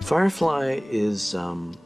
Firefly is um,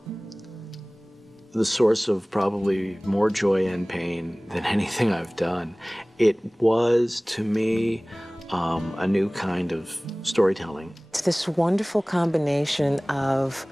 the source of probably more joy and pain than anything I've done. It was, to me, um, a new kind of storytelling. It's this wonderful combination of,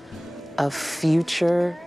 of future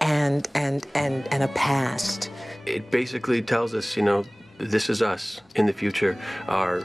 and, and, and, and a past. It basically tells us, you know, this is us in the future. Our,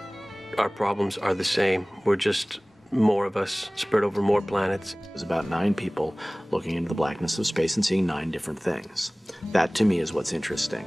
our problems are the same. We're just more of us spread over more planets. It was about nine people looking into the blackness of space and seeing nine different things. That, to me, is what's interesting.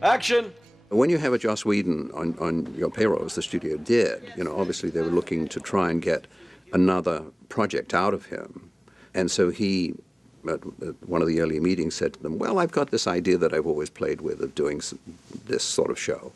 Action! When you have a Joss Whedon on, on your payroll, as the studio did, you know, obviously they were looking to try and get another project out of him. And so he, at, one of the early meetings, said to them, Well, I've got this idea that I've always played with of doing some, this sort of show.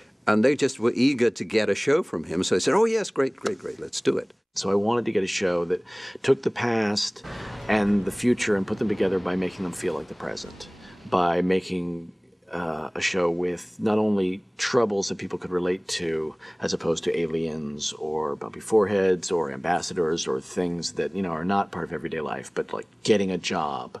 And they just were eager to get a show from him. So they said, Oh, yes, great, great, great, let's do it. So I wanted to get a show that took the past and the future and put them together by making them feel like the present, by making uh, a show with not only troubles that people could relate to, as opposed to aliens or bumpy foreheads or ambassadors or things that you know are not part of everyday life, but like getting a job,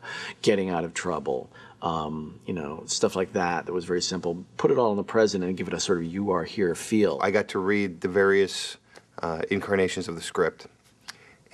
getting out of trouble, um, you know, stuff like that. That was very simple. Put it all in the present and give it a sort of "you are here" feel. I got to read the various uh, incarnations of the script,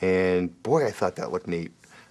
and boy, I thought that looked neat.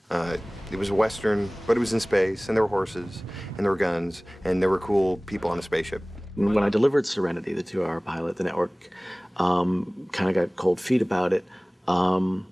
Uh, it was a western, but it was in space, and there were horses, and there were guns, and there were cool people on a spaceship. When I delivered Serenity, the two-hour pilot, the network um, kind of got cold feet about it. Um,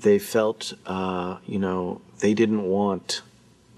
they felt, uh, you know, they didn't want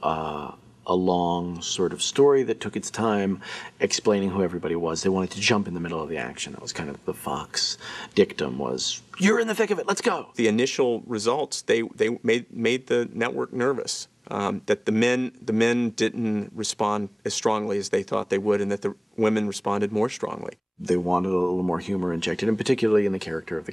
uh, a long sort of story that took its time explaining who everybody was. They wanted to jump in the middle of the action. That was kind of the Fox dictum was, you're in the thick of it, let's go. The initial results, they, they made, made the network nervous. Um, that the men the men didn't respond as strongly as they thought they would, and that the women responded more strongly. They wanted a little more humor injected, and particularly in the character of the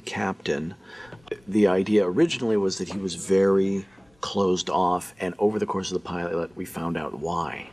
captain. The idea originally was that he was very closed off, and over the course of the pilot, we found out why.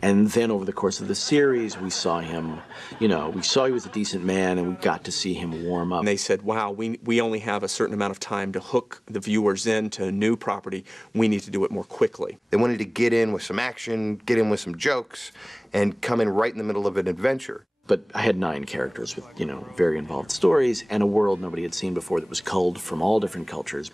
And then over the course of the series, we saw him, you know, we saw he was a decent man and we got to see him warm up. And they said, wow, we, we only have a certain amount of time to hook the viewers into a new property. We need to do it more quickly. They wanted to get in with some action, get in with some jokes, and come in right in the middle of an adventure but I had nine characters with, you know, very involved stories and a world nobody had seen before that was culled from all different cultures.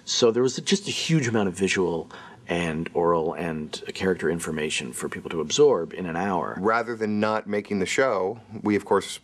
So there was just a huge amount of visual and oral and character information for people to absorb in an hour. Rather than not making the show, we of course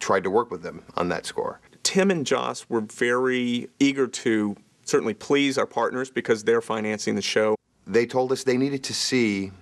tried to work with them on that score. Tim and Joss were very eager to certainly please our partners because they're financing the show. They told us they needed to see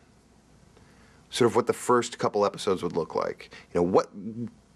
sort of what the first couple episodes would look like. You know, what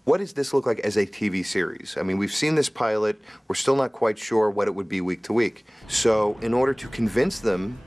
what does this look like as a TV series? I mean, we've seen this pilot. We're still not quite sure what it would be week to week. So, in order to convince them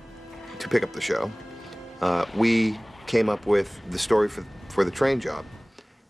to pick up the show, uh, we came up with the story for for the train job,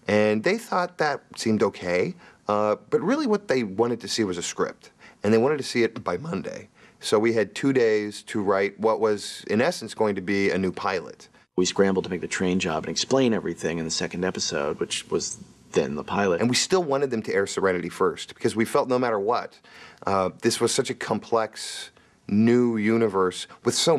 and they thought that seemed okay. Uh, but really, what they wanted to see was a script, and they wanted to see it by Monday. So we had two days to write what was, in essence, going to be a new pilot. We scrambled to make the train job and explain everything in the second episode, which was then the pilot. And we still wanted them to air Serenity first because we felt no matter what, uh, this was such a complex new universe with so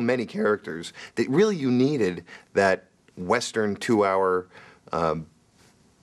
many characters that really you needed that Western two hour um,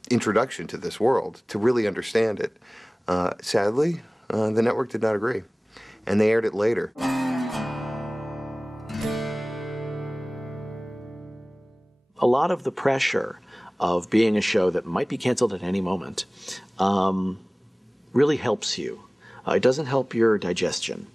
introduction to this world to really understand it. Uh, sadly, uh, the network did not agree, and they aired it later. A lot of the pressure of being a show that might be canceled at any moment um, really helps you. Uh, it doesn't help your digestion.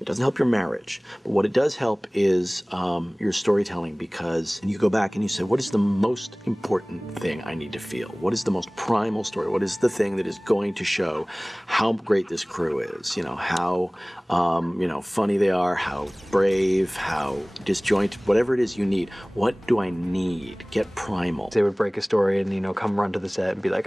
It doesn't help your marriage, but what it does help is um, your storytelling because you go back and you say, what is the most important thing I need to feel? What is the most primal story? What is the thing that is going to show how great this crew is? You know, how um, you know funny they are, how brave, how disjointed, whatever it is you need. What do I need? Get primal. They would break a story and you know come run to the set and be like,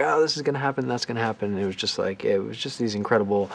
oh, this is gonna happen, that's gonna happen. And it was just like it was just these incredible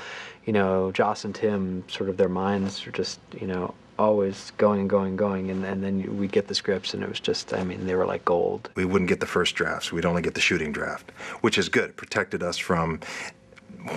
you know, Joss and Tim, sort of their minds are just, you know, always going and going and going. And, and then we get the scripts, and it was just, I mean, they were like gold. We wouldn't get the first drafts. We'd only get the shooting draft, which is good. It protected us from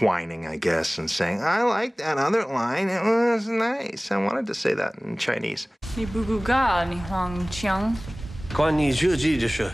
whining, I guess, and saying, I like that other line. It was nice. I wanted to say that in Chinese. 你不顾噶，你慌枪。关你日记的事。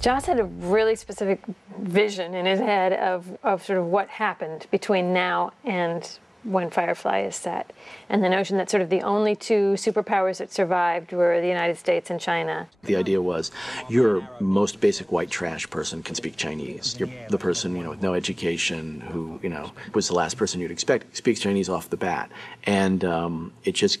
Joss had a really specific vision in his head of, of sort of what happened between now and when Firefly is set. And the notion that sort of the only two superpowers that survived were the United States and China. The idea was your most basic white trash person can speak Chinese. You're the person, you know, with no education who, you know, was the last person you'd expect, speaks Chinese off the bat. And um, it just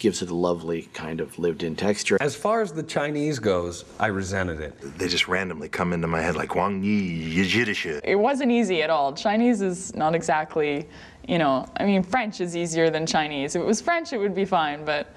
gives it a lovely kind of lived in texture. As far as the Chinese goes, I resented it. They just randomly come into my head like Wang Yi Yiddish. It wasn't easy at all. Chinese is not exactly, you know, I mean, French is easier than Chinese. If it was French, it would be fine, but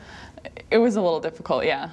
it was a little difficult, yeah.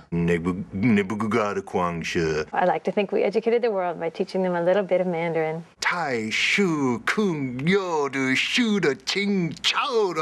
I like to think we educated the world by teaching them a little bit of Mandarin. Tai Shu Kung Yo Du Shu Ching Chao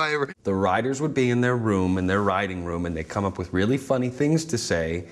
The writers would be in their room, in their writing room, and they come up with really funny things to say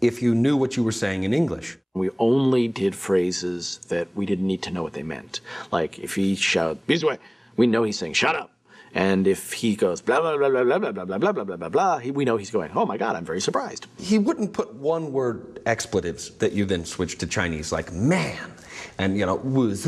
if you knew what you were saying in English. We only did phrases that we didn't need to know what they meant. Like if he shouted, this way, we know he's saying, shut up. And if he goes, blah, blah, blah, blah, blah, blah, blah, blah, blah, blah, blah, blah, blah, he, we know he's going, oh my God, I'm very surprised. He wouldn't put one word expletives that you then switch to Chinese, like man, and you know, was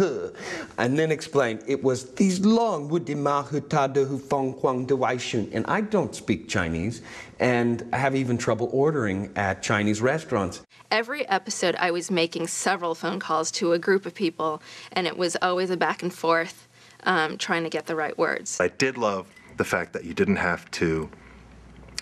and then explain it was these long woody ma hu hu fong huang de wai shun. And I don't speak Chinese, and I have even trouble ordering at Chinese restaurants. Every episode, I was making several phone calls to a group of people, and it was always a back and forth um, trying to get the right words. I did love the fact that you didn't have to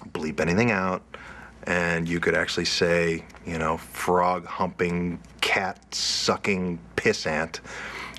bleep anything out, and you could actually say, you know, frog humping, cat sucking pissant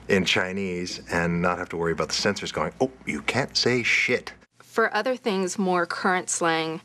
in Chinese and not have to worry about the censors going, oh, you can't say shit. For other things, more current slang,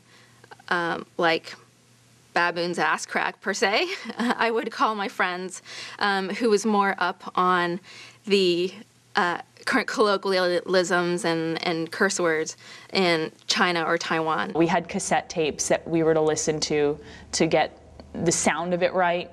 um, like baboon's ass crack per se, I would call my friends um, who was more up on the uh, current colloquialisms and, and curse words in China or Taiwan. We had cassette tapes that we were to listen to to get the sound of it right,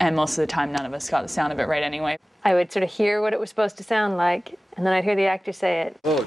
and most of the time, none of us got the sound of it right anyway. I would sort of hear what it was supposed to sound like, and then I'd hear the actor say it. Oh,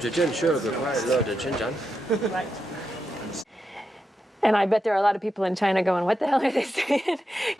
right. And I bet there are a lot of people in China going, what the hell are they saying?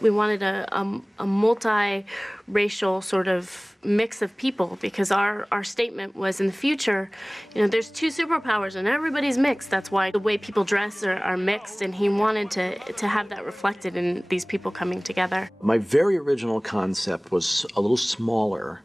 we wanted a, a, a multi-racial sort of mix of people because our, our statement was in the future, you know, there's two superpowers and everybody's mixed. That's why the way people dress are, are mixed, and he wanted to, to have that reflected in these people coming together. My very original concept was a little smaller.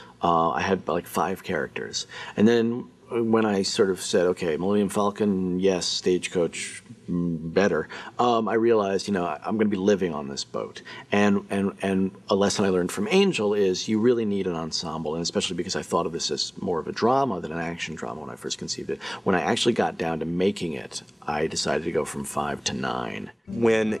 Uh, I had like five characters. And then when I sort of said, okay, Millennium Falcon, yes, Stagecoach, better, um, I realized, you know, I'm going to be living on this boat. And, and, and a lesson I learned from Angel is you really need an ensemble, and especially because I thought of this as more of a drama than an action drama when I first conceived it. When I actually got down to making it, I decided to go from five to nine. When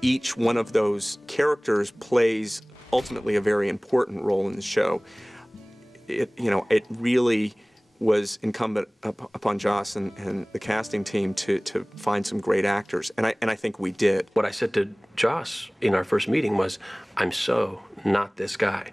each one of those characters plays ultimately a very important role in the show, it, you know, it really was incumbent up, upon Joss and, and, the casting team to, to find some great actors, and I, and I think we did. What I said to Joss in our first meeting was, I'm so not this guy.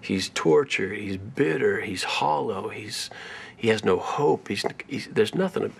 He's tortured, he's bitter, he's hollow, he's, he has no hope, he's, he's, there's nothing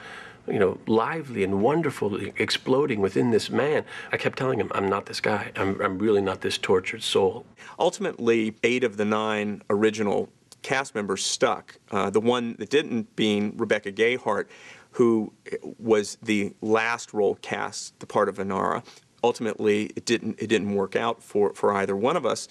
you know, lively and wonderful, exploding within this man. I kept telling him, I'm not this guy. I'm, I'm really not this tortured soul. Ultimately, eight of the nine original cast members stuck. Uh, the one that didn't being Rebecca Gayheart, who was the last role cast, the part of Inara. Ultimately, it didn't it didn't work out for, for either one of us,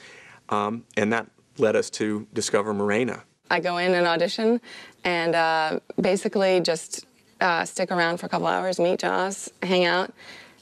um, and that led us to discover Morena. I go in and audition, and uh, basically just uh, stick around for a couple hours, meet Joss, hang out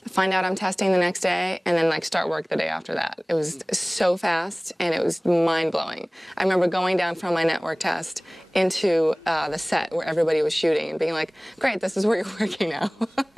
find out I'm testing the next day, and then like start work the day after that. It was so fast and it was mind blowing. I remember going down from my network test into uh, the set where everybody was shooting and being like, "Great, this is where you're working now."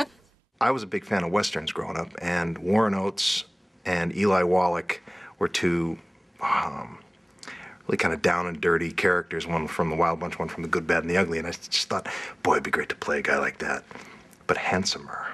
I was a big fan of westerns growing up, and Warren Oates and Eli Wallach were two um, really kind of down and dirty characters, one from the Wild Bunch, one from the Good, Bad, and the Ugly. And I just thought, boy, it'd be great to play a guy like that, but handsomer.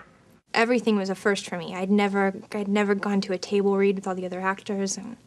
Everything was a first for me. I'd never, I'd never gone to a table read with all the other actors and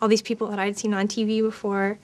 all these people that I'd seen on TV before.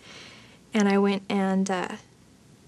And I went and uh,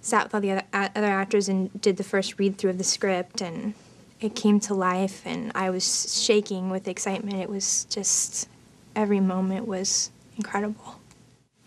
sat with all the other, other actors and did the first read through of the script, and it came to life. And I was shaking with excitement. It was just every moment was incredible.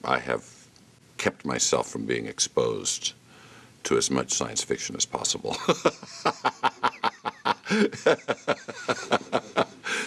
I have kept myself from being exposed to as much science fiction as possible.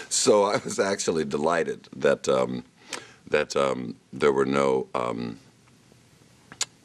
so I was actually delighted that um, that um, there were no um,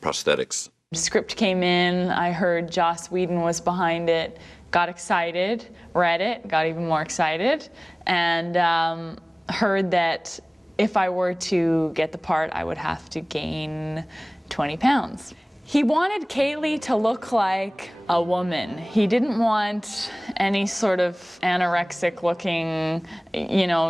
prosthetics. Script came in. I heard Joss Whedon was behind it. Got excited. Read it. Got even more excited, and um, heard that if I were to get the part, I would have to gain 20 pounds. He wanted Kaylee to look like a woman. He didn't want any sort of anorexic looking, you know,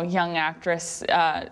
young actress uh,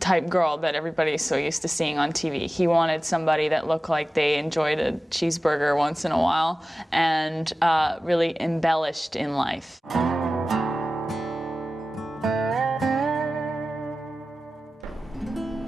type girl that everybody's so used to seeing on TV. He wanted somebody that looked like they enjoyed a cheeseburger once in a while and uh, really embellished in life.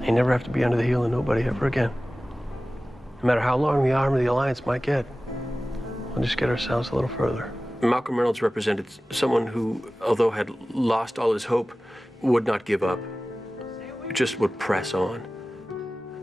You never have to be under the heel of nobody ever again. No matter how long the arm of the alliance might get, we'll just get ourselves a little further. Malcolm Reynolds represented someone who, although had lost all his hope, would not give up, just would press on.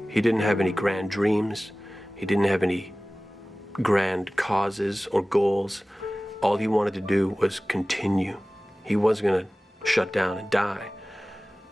He didn't have any grand dreams. He didn't have any grand causes or goals. All he wanted to do was continue. He wasn't going to shut down and die.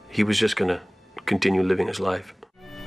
He was just going to continue living his life.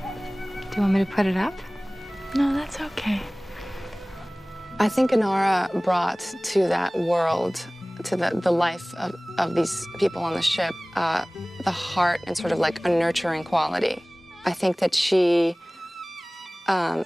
Do you want me to put it up? No, that's okay. I think Inara brought to that world, to the, the life of, of these people on the ship, uh, the heart and sort of like a nurturing quality. I think that she um,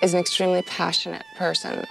is an extremely passionate person,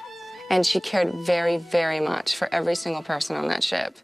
and she cared very, very much for every single person on that ship.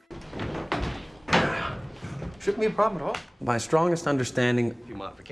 Shouldn't be a problem at all. My strongest understanding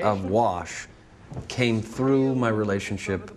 of Wash came through my relationship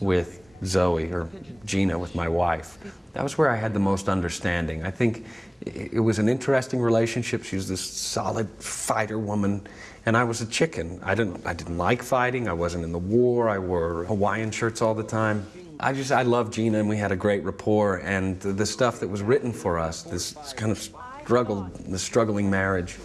with Zoe, or Gina, with my wife. That was where I had the most understanding. I think it was an interesting relationship. She was this solid fighter woman, and I was a chicken. I didn't, I didn't like fighting. I wasn't in the war. I wore Hawaiian shirts all the time. I just, I loved Gina, and we had a great rapport. And the, stuff that was written for us, this kind of struggle, the struggling marriage,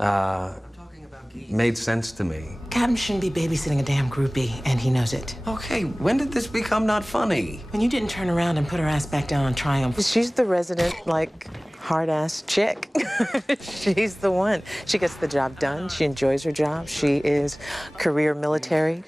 uh, made sense to me. Captain shouldn't be babysitting a damn groupie, and he knows it. Okay, when did this become not funny? When you didn't turn around and put her ass back down on Triumph. She's the resident, like, hard ass chick. She's the one. She gets the job done. She enjoys her job. She is career military.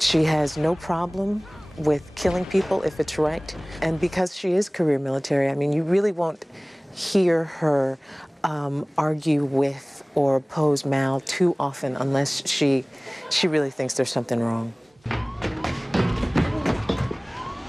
She has no problem with killing people if it's right. And because she is career military, I mean, you really won't hear her um, argue with or oppose Mal too often unless she she really thinks there's something wrong.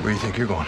Where do you think you're going?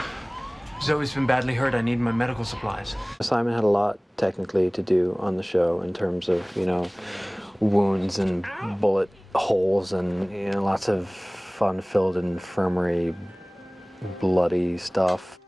Zoe's been badly hurt. I need my medical supplies. Simon had a lot technically to do on the show in terms of, you know, wounds and bullet holes and you know, lots of fun-filled infirmary bloody stuff.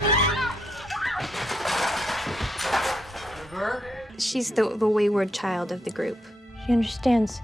She's the, the wayward child of the group. She understands.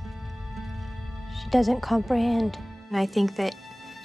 She doesn't comprehend. And I think that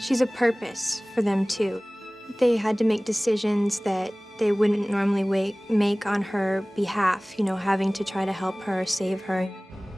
she's a purpose for them too. They had to make decisions that they wouldn't normally wait, make on her behalf, you know, having to try to help her, save her.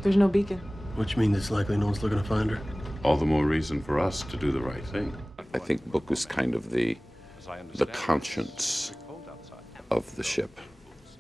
There's no beacon. Which means it's likely no one's looking to find her. All the more reason for us to do the right thing. I think Book was kind of the the conscience of the ship.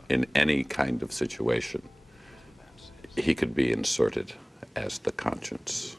In any kind of situation, he could be inserted as the conscience,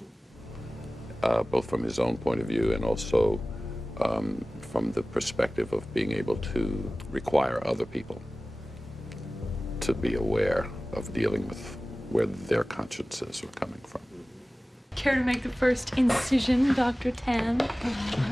uh, both from his own point of view and also um, from the perspective of being able to require other people to be aware of dealing with where their consciences are coming from. Care to make the first incision, Dr. Tam?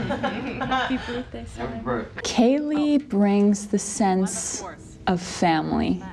Happy birthday, Simon. Kaylee brings the sense of family.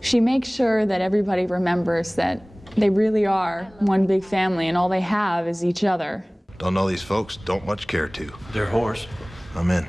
She makes sure that everybody remembers that they really are one big family and all they have is each other. Don't know these folks. Don't much care to. They're horse. I'm in.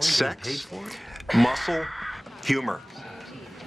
Sex, muscle, humor,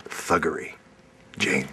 thuggery. Jayne.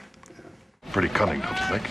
Pretty cunning, don't you think?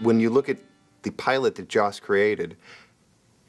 When you look at the pilot that Joss created,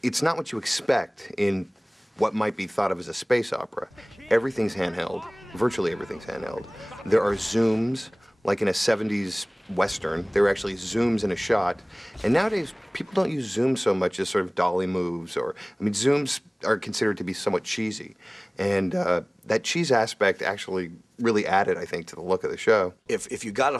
it's not what you expect in what might be thought of as a space opera. Everything's handheld, virtually everything's handheld. There are zooms, like in a 70s Western, there are actually zooms in a shot. And nowadays, people don't use zooms so much as sort of dolly moves, or, I mean, zooms are considered to be somewhat cheesy. And uh, that cheese aspect actually really added, I think, to the look of the show. If, if you got a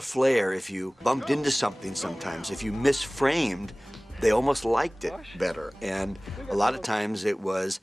flare, if you bumped into something sometimes, if you misframed, they almost liked it better. And a lot of times it was,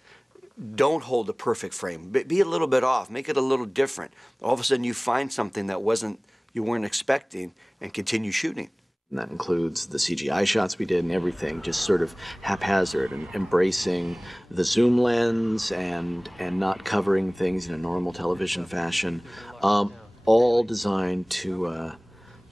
don't hold a perfect frame. Be, be a little bit off. Make it a little different. All of a sudden you find something that wasn't, you weren't expecting and continue shooting. And that includes the CGI shots we did and everything, just sort of haphazard and embracing the zoom lens and and not covering things in a normal television fashion, um, all designed to uh,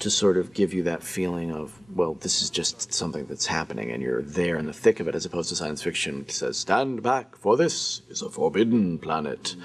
to sort of give you that feeling of well, this is just something that's happening and you're there in the thick of it, as opposed to science fiction, which says stand back, for this is a forbidden planet.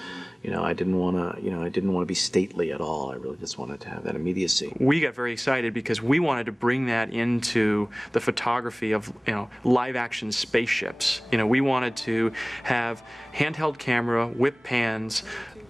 You know, I didn't want to, you know, I didn't want to be stately at all. I really just wanted to have that immediacy. We got very excited because we wanted to bring that into the photography of, you know, live action spaceships. You know, we wanted to have handheld camera, whip pans,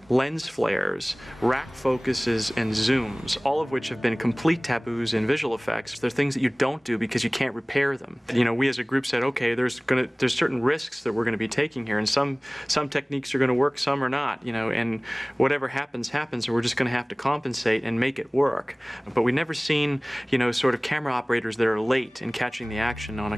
lens flares, rack focuses, and zooms, all of which have been complete taboos in visual effects. They're things that you don't do because you can't repair them. You know, we as a group said, okay, there's gonna there's certain risks that we're gonna be taking here, and some some techniques are gonna work, some are not. You know, and whatever happens, happens, and we're just gonna have to compensate and make it work. But we've never seen, you know, sort of camera operators that are late in catching the action on a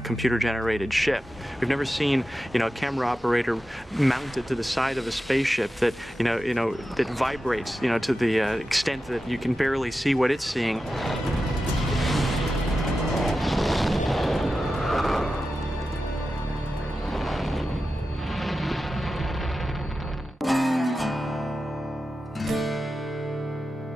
computer-generated ship. We've never seen, you know, a camera operator mounted to the side of a spaceship that, you know, you know, that vibrates, you know, to the uh, extent that you can barely see what it's seeing.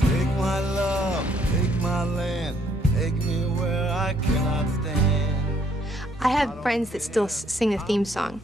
Take my love, take my land, take me where I cannot stand. I have friends that still sing the theme song.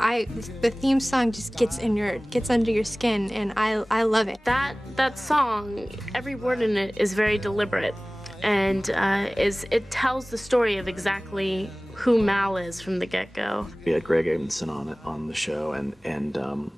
I the theme song just gets in your gets under your skin, and I I love it. That that song, every word in it is very deliberate, and uh, is it tells the story of exactly who Mal is from the get-go. We had Greg Edmonson on it on the show, and and um,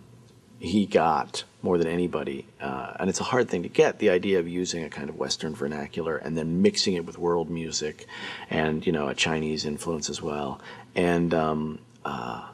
he got more than anybody, uh, and it's a hard thing to get the idea of using a kind of Western vernacular and then mixing it with world music, and you know a Chinese influence as well, and um, uh,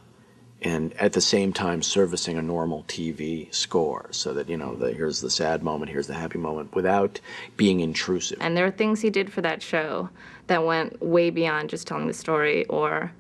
and at the same time servicing a normal TV score, so that you know the, here's the sad moment, here's the happy moment, without being intrusive. And there are things he did for that show that went way beyond just telling the story or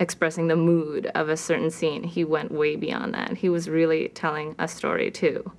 expressing the mood of a certain scene. He went way beyond that. He was really telling a story too.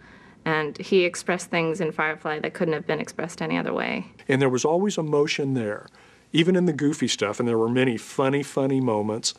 And he expressed things in Firefly that couldn't have been expressed any other way. And there was always emotion there, even in the goofy stuff. And there were many funny, funny moments,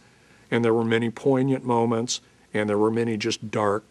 and there were many poignant moments, and there were many just dark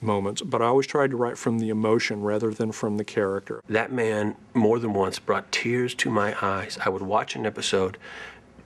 moments. But I always tried to write from the emotion rather than from the character. That man, more than once, brought tears to my eyes. I would watch an episode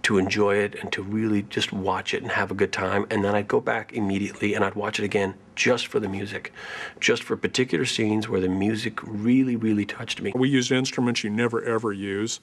to enjoy it and to really just watch it and have a good time. And then I'd go back immediately and I'd watch it again just for the music, just for particular scenes where the music really, really touched me. We used instruments you never ever use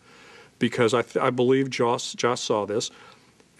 because I, th- I believe Joss, Joss saw this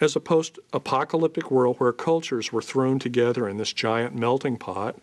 as a post apocalyptic world where cultures were thrown together in this giant melting pot.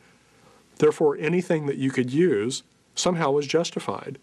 Therefore, anything that you could use somehow was justified.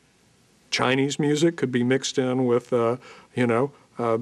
Chinese music could be mixed in with, uh, you know, uh,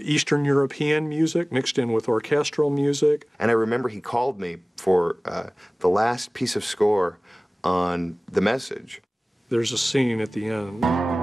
Eastern European music mixed in with orchestral music. And I remember he called me for uh, the last piece of score on The Message. There's a scene at the end.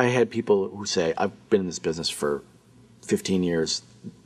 I had people who say, I've been in this business for 15 years.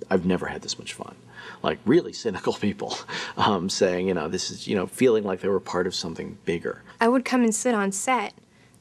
I've never had this much fun. Like really cynical people um, saying, you know, this is, you know, feeling like they were part of something bigger. I would come and sit on set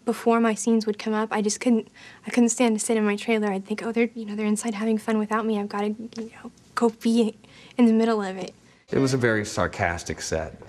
before my scenes would come up. I just couldn't. I couldn't stand to sit in my trailer. I'd think, oh, they're you know they're inside having fun without me. I've got to you know go be in the middle of it. It was a very sarcastic set.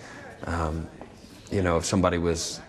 Um, you know, if somebody was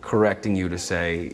correcting you to say,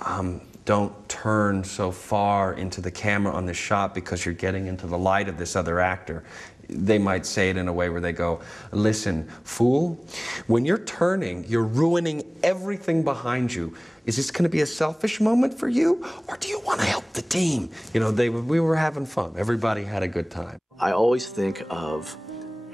um, don't turn so far into the camera on this shot because you're getting into the light of this other actor. They might say it in a way where they go, listen, fool, when you're turning, you're ruining everything behind you. Is this going to be a selfish moment for you, or do you want to help the team? You know, they, we were having fun. Everybody had a good time. I always think of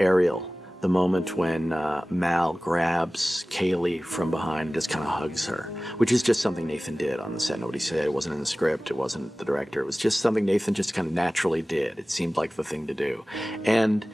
Ariel, the moment when uh, Mal grabs Kaylee from behind and just kind of hugs her, which is just something Nathan did on the set. Nobody said it wasn't in the script, it wasn't the director. It was just something Nathan just kind of naturally did. It seemed like the thing to do. And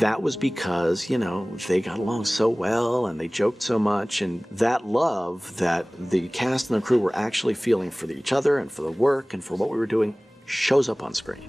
that was because, you know, they got along so well and they joked so much. And that love that the cast and the crew were actually feeling for each other and for the work and for what we were doing shows up on screen.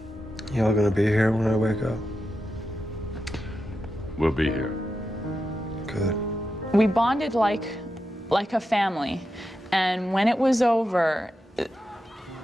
Y'all gonna be here when I wake up? We'll be here. Good. We bonded like, like a family. And when it was over, it,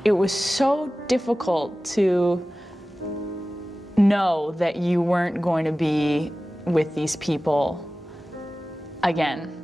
it was so difficult to know that you weren't going to be with these people again.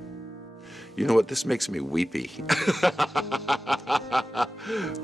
You know what? This makes me weepy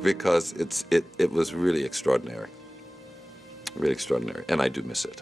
because it's it, it was really extraordinary, really extraordinary, and I do miss it.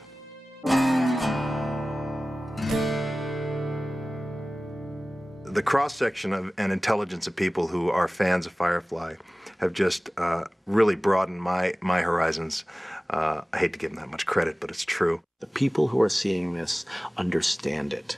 The cross section of and intelligence of people who are fans of Firefly have just uh, really broadened my my horizons. Uh, I hate to give them that much credit, but it's true. The people who are seeing this understand it.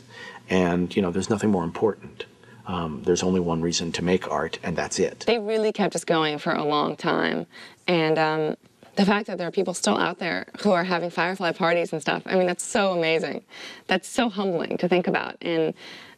And, you know, there's nothing more important. Um, there's only one reason to make art, and that's it. They really kept us going for a long time. And um, the fact that there are people still out there who are having Firefly parties and stuff, I mean, that's so amazing. That's so humbling to think about. And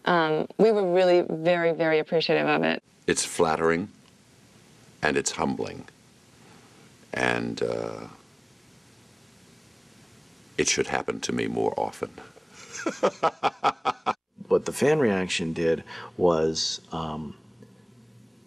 um, we were really very, very appreciative of it. It's flattering and it's humbling. And uh, it should happen to me more often. what the fan reaction did was um,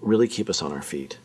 really keep us on our feet.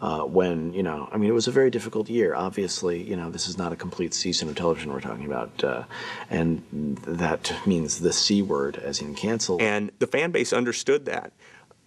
Uh, when, you know, I mean, it was a very difficult year. Obviously, you know, this is not a complete season of television we're talking about. Uh, and that means the C word, as in cancel. And the fan base understood that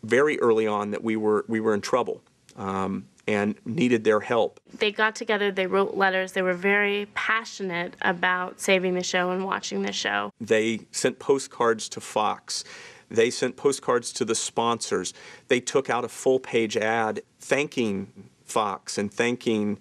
very early on that we were, we were in trouble. Um, and needed their help. They got together, they wrote letters, they were very passionate about saving the show and watching the show. They sent postcards to Fox. They sent postcards to the sponsors. They took out a full page ad thanking Fox and thanking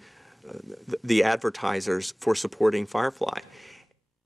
uh, the advertisers for supporting Firefly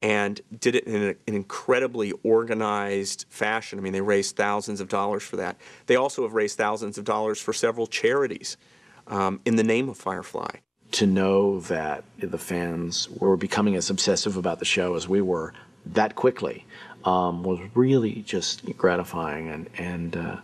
and did it in an incredibly organized fashion. I mean, they raised thousands of dollars for that. They also have raised thousands of dollars for several charities um, in the name of Firefly. To know that the fans were becoming as obsessive about the show as we were that quickly um, was really just gratifying. And, and uh,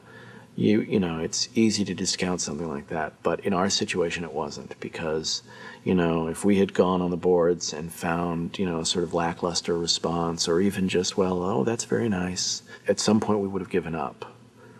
you, you know, it's easy to discount something like that. But in our situation, it wasn't because, you know, if we had gone on the boards and found, you know, a sort of lackluster response or even just, well, oh, that's very nice, at some point we would have given up.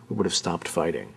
We would have stopped fighting.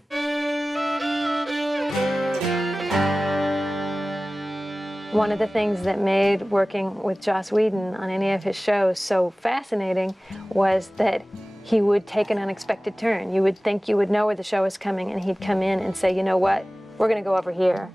One of the things that made working with Joss Whedon on any of his shows so fascinating was that he would take an unexpected turn. You would think you would know where the show was coming, and he'd come in and say, you know what, we're going to go over here.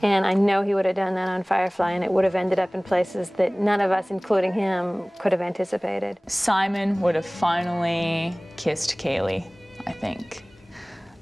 And I know he would have done that on Firefly, and it would have ended up in places that none of us, including him, could have anticipated. Simon would have finally kissed Kaylee, I think.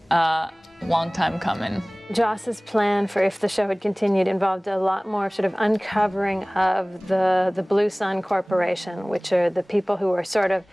Uh, long time coming. Joss's plan for if the show had continued involved a lot more sort of uncovering of the the Blue Sun Corporation, which are the people who are sort of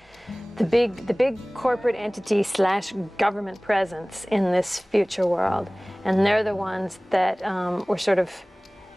the big the big corporate entity slash government presence in this future world, and they're the ones that um, were sort of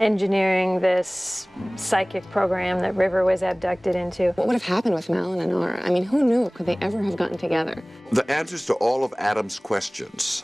engineering this psychic program that River was abducted into. What would have happened with Mal and Inara? I mean, who knew? Could they ever have gotten together? The answers to all of Adam's questions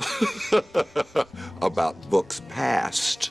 about Book's past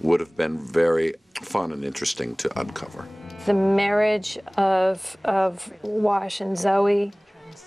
would have been very fun and interesting to uncover. The marriage of, of Wash and Zoe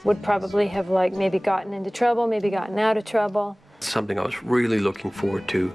would probably have like maybe gotten into trouble, maybe gotten out of trouble. Something I was really looking forward to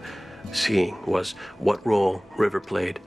seeing was what role River played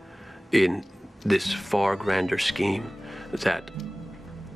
in this far grander scheme that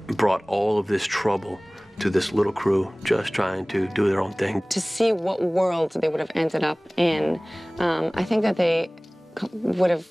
brought all of this trouble to this little crew just trying to do their own thing. To see what world they would have ended up in, um, I think that they would have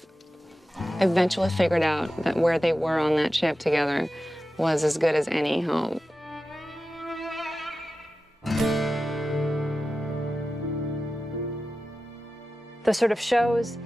eventually figured out that where they were on that ship together was as good as any home. The sort of shows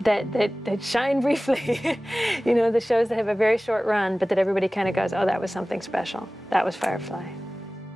that, that, that shine briefly, you know, the shows that have a very short run, but that everybody kind of goes, oh, that was something special. That was Firefly.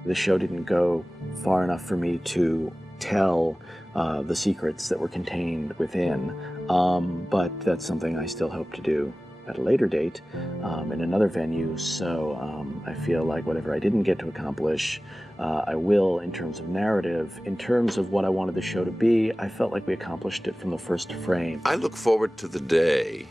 The show didn't go far enough for me to tell uh, the secrets that were contained within, um, but that's something I still hope to do at a later date um, in another venue. So um, I feel like whatever I didn't get to accomplish, uh, I will in terms of narrative. In terms of what I wanted the show to be, I felt like we accomplished it from the first frame. I look forward to the day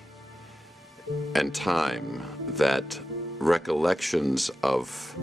and time that recollections of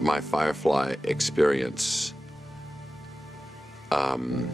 my Firefly experience um,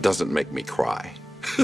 doesn't make me cry.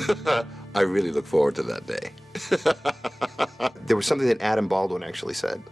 I really look forward to that day. there was something that Adam Baldwin actually said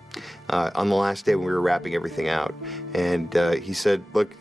uh, on the last day when we were wrapping everything out. And uh, he said, Look,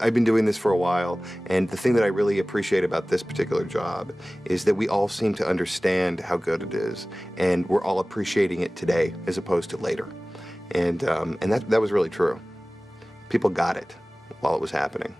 I've been doing this for a while, and the thing that I really appreciate about this particular job is that we all seem to understand how good it is, and we're all appreciating it today as opposed to later. And, um, and that, that was really true. People got it while it was happening.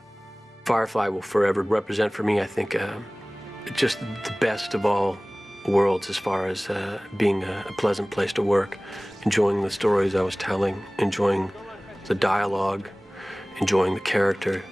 Firefly will forever represent for me, I think, uh, just the best of all worlds as far as uh, being a, a, pleasant place to work, enjoying the stories I was telling, enjoying the dialogue, enjoying the character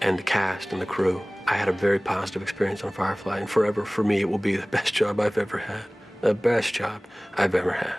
and the cast and the crew. I had a very positive experience on Firefly, and forever for me it will be the best job I've ever had. The best job I've ever had.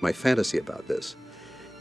My fantasy about this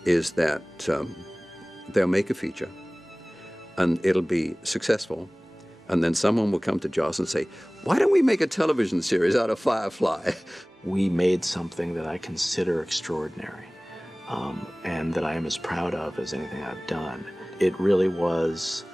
is that um, they'll make a feature and it'll be successful and then someone will come to Joss and say, Why don't we make a television series out of Firefly? We made something that I consider extraordinary um, and that I am as proud of as anything I've done. It really was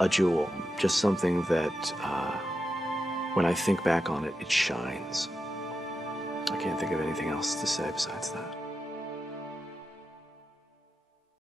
a jewel, just something that uh, when I think back on it, it shines. I can't think of anything else to say besides that.